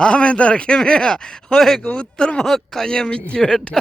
ਹਾਂ ਮੈਂ ਤਾਂ ਕਿਵੇਂ ਆ? ਓਏ ਕਬੂਤਰ ਮੱਕਾਂ ਜਿਹਾ ਵਿੱਚ ਬੈਠਾ।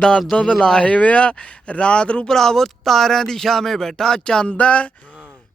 ਦਾਦੋਂ ਤੇ ਲਾਹੇ ਵੇ ਆ। ਰਾਤ ਨੂੰ ਭਰਾਵੋ ਤਾਰਿਆਂ ਦੀ ਛਾਵੇਂ ਬੈਠਾ ਚੰਦ ਹੈ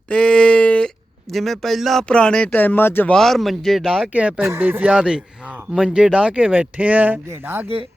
ਤੇ ਜਿਵੇਂ ਪਹਿਲਾਂ ਪੁਰਾਣੇ ਟਾਈਮਾਂ 'ਚ ਬਾਹਰ ਮੰਜੇ ਢਾ ਕੇ ਪੈਂਦੇ ਸੀ ਆਦੇ ਮੰਜੇ ਢਾ ਕੇ ਬੈਠੇ ਆ। ਗੇੜਾ ਕੇ।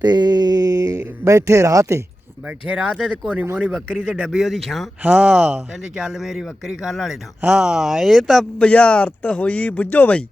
ਤੇ ਬੈਠੇ ਰਾਹ ਤੇ। ਬੈਠੇ ਰਾਹ ਤੇ ਤੇ ਕੋਨੀ ਮੋਨੀ ਬੱਕਰੀ ਤੇ ਡੱਬੀ ਉਹਦੀ ਛਾਂ। ਹਾਂ। ਕਹਿੰਦੇ ਚੱਲ ਮੇਰੀ ਬੱਕਰੀ ਕੱਲ ਵਾਲੇ ਥਾਂ। ਹਾਂ ਇਹ ਤਾਂ ਬੁਝਾਰਤ ਹੋਈ ਬੁੱਝੋ ਬਾਈ।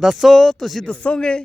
ਦੱਸੋ ਤੁਸੀਂ ਦੱਸੋਗੇ?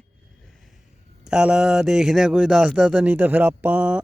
ਚੱਲ ਦੇਖਦੇ ਆ ਕੋਈ ਦੱਸਦਾ ਤਾਂ ਨਹੀਂ ਤਾਂ ਫਿਰ ਆਪਾਂ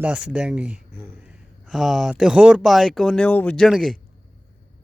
ਦੱਸ ਦਿਆਂਗੇ। ਹਾਂ। ਤੇ ਹੋਰ ਪਾਏ ਕੋਨੇ ਉਹ ਬੁੱਝਣਗੇ।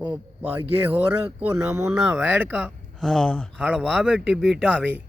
ਉਹ ਪਾਈਏ ਹੋਰ ਕੋਨਾ ਮੋਨਾ ਵੈੜ ਕਾ ਹਾਂ। ਹਲ ਵਾਵੇ ਟਿੱਬੀ ਢਾਵੇ।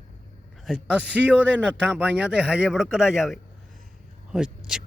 ਅੱਛ- 80 ਉਹਦੇ ਨੱਥਾਂ ਪਾਈਆਂ ਤੇ ਹਜੇ ਬੜਕਦਾ ਜਾਵੇ।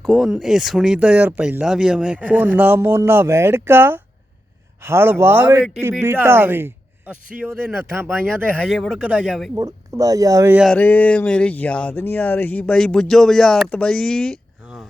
ਕੋਨ ਇਹ ਸੁਣੀ ਤਾਂ ਯਾਰ ਪਹਿਲਾਂ ਵੀ ਆ ਮੈਂ ਕੋਨਾ ਮੋਨਾ ਵੈੜਕਾ? ਹਲ ਵਾਵੇ ਟਿੱਬੀ ਢਾਵੇ। 80 ਉਹਦੇ ਨੱਥਾਂ ਪਾਈਆਂ ਤੇ ਹਜੇ ਬੜਕਦਾ ਜਾਵੇ। ਮੁੜਕਦਾ ਜਾਵੇ ਯਾਰ ਇਹ ਮੇਰੇ ਯਾਦ ਨਹੀਂ ਆ ਰਹੀ ਬਾਈ ਬੁੱਝੋ ਬੁਝਾਰਤ ਬਾਈ। ਹਾਂ।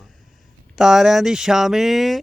ਤਾਰਿਆਂ ਦੀ ਛਾਵੇਂ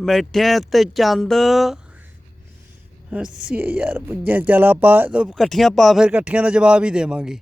ਬੈਠੇ ਤੇ ਚੰਦ। ਅਸੀਂ ਯਾਰ ਪੁੱਜੇ ਚਲ ਆਪਾਂ ਤਾਂ ਇਕੱਠੀਆਂ ਪਾ ਫਿਰ ਇਕੱਠੀਆਂ ਦਾ ਜਵਾਬ ਹੀ ਦੇਵਾਂਗੇ।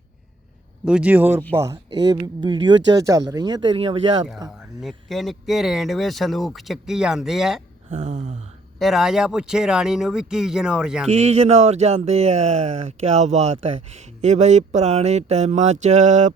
ਦੂਜੀ ਹੋਰ ਪਾ ਇਹ ਵੀਡੀਓ ਚ ਚੱਲ ਰਹੀਆਂ ਤੇਰੀਆਂ ਬੁਝਾਰਤਾਂ ਯਾਰ, ਨਿੱਕੇ ਨਿੱਕੇ ਰੇਂਡਵੇ ਸੰਦੂਖ ਚੱਕੀ ਜਾਂਦੇ ਐ। ਹਾਂ। ਤੇ ਰਾਜਾ ਪੁੱਛੇ ਰਾਣੀ ਨੂੰ ਵੀ ਕੀ ਜਨੌਰ ਜਾਂਦੇ? ਕੀ ਜਨੌਰ ਜਾਂਦੇ ਆ ਕੀ ਬਾਤ ਹੈ ਇਹ ਬਈ ਪੁਰਾਣੇ ਟਾਈਮਾਂ 'ਚ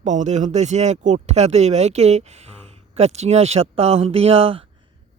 ਪਾਉਂਦੇ ਹੁੰਦੇ ਸੀ ਐ ਕੋਠਿਆਂ ਤੇ ਬਹਿ ਕੇ ਕੱਚੀਆਂ ਛੱਤਾਂ ਹੁੰਦੀਆਂ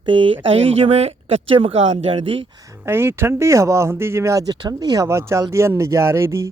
ਤੇ ਐਂ ਜਿਵੇਂ ਕੱਚੇ ਮਕਾਨ ਜਾਣਦੀ ਐਂ ਠੰਡੀ ਹਵਾ ਹੁੰਦੀ ਜਿਵੇਂ ਅੱਜ ਠੰਡੀ ਹਵਾ ਚੱਲਦੀ ਆ ਨਜ਼ਾਰੇ ਦੀ।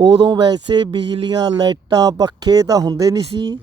ਉਦੋਂ ਵੈਸੇ ਬਿਜਲੀਆਂ ਲਾਈਟਾਂ ਪੱਖੇ ਤਾਂ ਹੁੰਦੇ ਨਹੀਂ ਸੀ।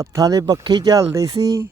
ਹੱਥਾਂ ਦੇ ਪੱਖੇ ਚੱਲਦੇ ਸੀ।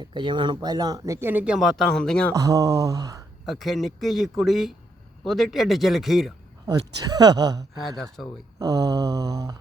ਇੱਕ ਜਿਵੇਂ ਹੁਣ ਪਹਿਲਾਂ ਨਿੱਕੀਆਂ ਨਿੱਕੀਆਂ ਬਾਤਾਂ ਹੁੰਦੀਆਂ। ਹਾਂ। ਅਖੇ ਨਿੱਕੀ ਜੀ ਕੁੜੀ ਉਹਦੇ ਢਿੱਡ 'ਚ ਲਖੀਰ ਅੱਛਾ। ਹੈ ਦੱਸੋ ਬਈ। ਆ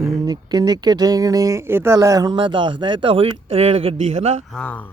ਨਿੱਕੇ ਨਿੱਕੇ ਠੇਂਗਣੇ ਇਹ ਤਾਂ ਲੈ ਹੁਣ ਮੈਂ ਦੱਸਦਾ ਇਹ ਤਾਂ ਹੋਈ ਰੇਲ ਗੱਡੀ ਹੈ ਨਾ ਹਾਂ।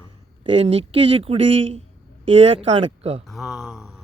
ਤੇ ਨਿੱਕੀ ਜੀ ਕੁੜੀ ਇਹ ਕਣਕ। ਹਾਂ।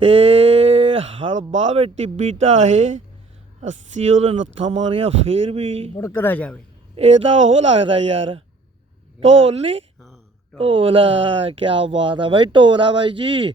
ਤੇ ਹਲ ਬਾਵੇ ਟਿੱਬੀ ਢਾਹੇ ਅੱਸੀ ਉਹਦੇ ਨੱਥਾਂ ਮਾਰੀਆਂ ਫੇਰ ਵੀ ਬੜਕਦਾ ਜਾਵੇ। ਇਹ ਤਾਂ ਉਹ ਲੱਗਦਾ ਯਾਰ ਢੋਲ ਨਹੀਂ ਹਾਂ ਢੋਲ। ਕੀ ਬਾਤ ਆ ਬਾਈ ਢੋਲ ਬਾਈ ਜੀ।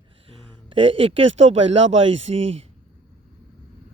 ਤੇ ਇੱਕ ਇਸ ਤੋਂ ਪਹਿਲਾਂ ਪਾਈ ਸੀ।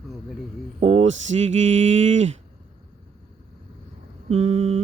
ਉਹ ਕਿਹੜੀ ਸੀ? ਉਹ ਸੀਗੀ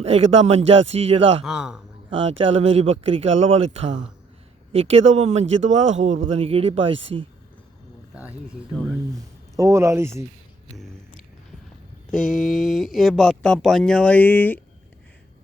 ਇੱਕ ਤਾਂ ਮੰਜਾ ਸੀ ਜਿਹੜਾ। ਹਾਂ ਹਾਂ ਚੱਲ ਮੇਰੀ ਬੱਕਰੀ ਕੱਲ ਵਾਲੇ ਥਾਂ। ਇੱਕ ਤੋਂ ਮੰਜੇ ਤੋਂ ਬਾਅਦ ਹੋਰ ਪਤਾ ਨਹੀਂ ਕਿਹੜੀ ਪਾਈ ਸੀ। ਹੋਰ ਸੀ ਢੋਲ ਹਮ, ਉਹ ਲਾਲੀ ਸੀ। ਤੇ ਇਹ ਬਾਤਾਂ ਪਾਈਆਂ ਬਾਈ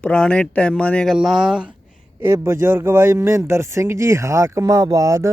ਪੁਰਾਣੇ ਟਾਈਮਾਂ ਦੀਆਂ ਗੱਲਾਂ। ਇਹ ਬਜ਼ੁਰਗ ਬਾਈ ਮਹਿੰਦਰ ਸਿੰਘ ਜੀ ਹਾਕਮਾਬਾਦ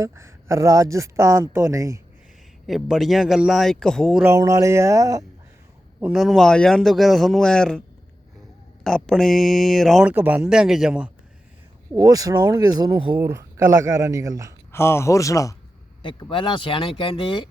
ਰਾਜਸਥਾਨ ਤੋਂ ਨੇ। ਇਹ ਬੜੀਆਂ ਗੱਲਾਂ ਇੱਕ ਹੋਰ ਆਉਣ ਵਾਲੇ ਆ। ਉਹਨਾਂ ਨੂੰ ਆ ਜਾਣ ਦਿਓ ਕਿ ਤੁਹਾਨੂੰ ਐ ਆਪਣੇ ਰੌਣਕ ਬੰਨ ਦਿਆਂਗੇ ਜਮਾ। ਉਹ ਸੁਣਾਉਣਗੇ ਤੁਹਾਨੂੰ ਹੋਰ ਕਲਾਕਾਰਾਂ ਦੀ ਗੱਲਾਂ। ਹਾਂ ਹੋਰ ਸੁਣਾ। ਇੱਕ ਪਹਿਲਾਂ ਸਿਆਣੇ ਕਹਿੰਦੇ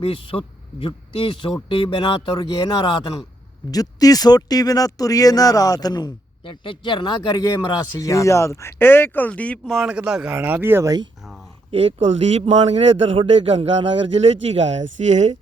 ਵੀ ਸੁ ਜੁੱਤੀ ਸੋਟੀ ਬਿਨਾ ਤੁਰ ਜੇ ਨਾ ਰਾਤ ਨੂੰ। ਜੁੱਤੀ ਸੋਟੀ ਬਿਨਾ ਤੁਰੀਏ ਨਾ ਰਾਤ ਨੂੰ। ਤੇ ਟਿੱਚਰ ਨਾ ਕਰੀਏ ਮਰਾਸੀ ਇਹ ਯਾਦ। ਇਹ ਕੁਲਦੀਪ ਮਾਨਕ ਦਾ ਗਾਣਾ ਵੀ ਹੈ ਬਾਈ। ਹਾਂ। ਇਹ ਕੁਲਦੀਪ ਮਾਨਕ ਨੇ ਇੱਧਰ ਤੁਹਾਡੇ ਗੰਗਾਨਗਰ ਜ਼ਿਲ੍ਹੇ 'ਚ ਹੀ ਗਾਇਆ ਸੀ ਇਹ।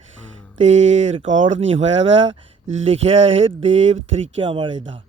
ਤੇ ਰਿਕਾਰਡ ਨਹੀਂ ਹੋਇਆ ਵਾ। ਲਿਖਿਆ ਇਹ ਦੇਵ ਤਰੀਕਿਆਂ ਵਾਲੇ ਦਾ।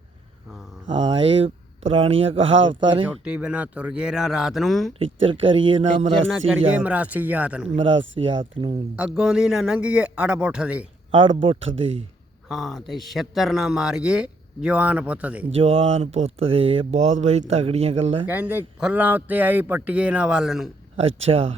ਹਾਂ। ਹਾਂ ਇਹ ਪੁਰਾਣੀਆਂ ਕਹਾਵਤਾਂ ਨੇ। ਛੋਟੀ ਬਿਨਾ ਤੁਰ ਜੇ ਰਾਤ ਨੂੰ। ਟੀਚਰ ਕਰੀਏ ਨਾ ਮਰਾਸੀ ਕਰੀਏ ਯਾਦ ਮਰਾਸੀ ਯਾਦ ਨੂੰ। ਮਰਾਸੀਆਤ ਨੂੰ। ਅੱਗੋਂ ਦੀ ਨਾ ਲੰਘੀਏ ਅੜਬ ਉੱਠਦੇ ਅੜ ਬੁੱਠ ਦੇ। ਹਾਂ ਤੇ ਛਿੱਤਰ ਨਾ ਮਾਰੀਏ ਜਵਾਨ ਪੁੱਤ ਦੇ। ਜਵਾਨ ਪੁੱਤ ਦੇ। ਬਹੁਤ ਬਈ ਤਗੜੀਆਂ ਗੱਲਾਂ। ਕਹਿੰਦੇ ਫੁੱਲਾਂ ਉੱਤੇ ਆਈ ਪੱਟੀਏ ਨਾ ਵੱਲ ਨੂੰ। ਅੱਛਾ।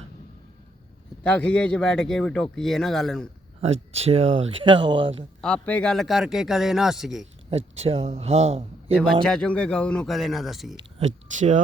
ਤਖੀਏ 'ਚ ਬੈਠ ਕੇ ਵੀ ਟੋਕੀਏ ਨਾ ਗੱਲ ਨੂੰ। ਅੱਛਾ ਕੀ ਬਾਤ। ਆਪੇ ਗੱਲ ਕਰਕੇ ਕਦੇ ਨਾ ਹੱਸੀਏ। ਅੱਛਾ ਹਾਂ ਇਹ ਬੱਚਾ ਚੁੰਗੇ ਗਊ ਨੂੰ ਕਦੇ ਨਾ ਦੱਸੀਏ। ਅੱਛਾ।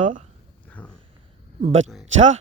ਹਾਂ। ਬੱਚਾ?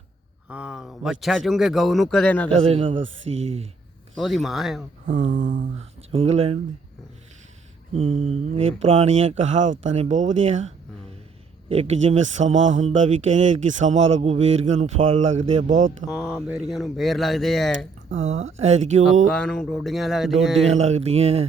ਹਾਂ ਬੱਚਾ ਚੁੰਗੇ ਗਊ ਨੂੰ ਕਦੇ ਨਾ ਕਦੇ ਦੱਸੀਏ। ਨਾ ਦੱਸੀ ਉਹਦੀ ਮਾਂ ਹੈ ਉਹ। ਹਾਂ ਚੁੰਗ ਲੈਣ ਦੇ। ਹੂੰ ਇਹ ਪੁਰਾਣੀਆਂ ਕਹਾਵਤਾਂ ਨੇ ਬਹੁਤ ਵਧੀਆ। ਇੱਕ ਜਿਵੇਂ ਸਮਾਂ ਹੁੰਦਾ ਵੀ ਕਹਿੰਦੇ ਕਿ ਸਮਾਂ ਲੱਗੂ ਵੇਰੀਆਂ ਨੂੰ ਫਲ ਲੱਗਦੇ ਆ ਬਹੁਤ। ਹਾਂ ਬੇਰੀਆਂ ਨੂੰ ਫੇਰ ਲੱਗਦੇ ਐ ਹਾਂ ਐਤਕੀ ਉਹ ਅੱਕਾਂ ਨੂੰ ਡੋਡੀਆਂ ਲੱਗਦੀਆਂ। ਡੋਡੀਆਂ ਲੱਗਦੀਆਂ।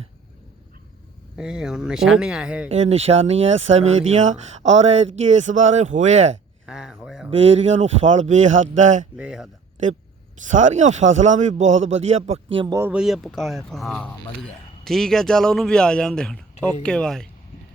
ਇਹ ਹੁਣ ਨਿਸ਼ਾਨੀਆਂ ਇਹ ਇਹ ਨਿਸ਼ਾਨੀਆਂ ਸਮੇਂ ਦੀਆਂ ਔਰ ਐਤਕੀ ਇਸ ਵਾਰ ਹੋਇਆ ਹਾਂ। ਹੋਇਆ ਬੇਰੀਆਂ ਨੂੰ ਫਲ ਬੇਹੱਦ ਹੈ। ਬੇਹੱਦ। ਤੇ ਸਾਰੀਆਂ ਫਸਲਾਂ ਵੀ ਬਹੁਤ ਵਧੀਆ ਪੱਕੀਆਂ ਬਹੁਤ ਵਧੀਆ ਪਕਾਇਆ ਫਸਲ ਹਾਂ ਵਧੀਆ। ਠੀਕ ਹੈ ਚਲ ਉਹਨੂੰ ਵੀ ਆ ਜਾਂਦੇ ਹੁਣ। Okay bye.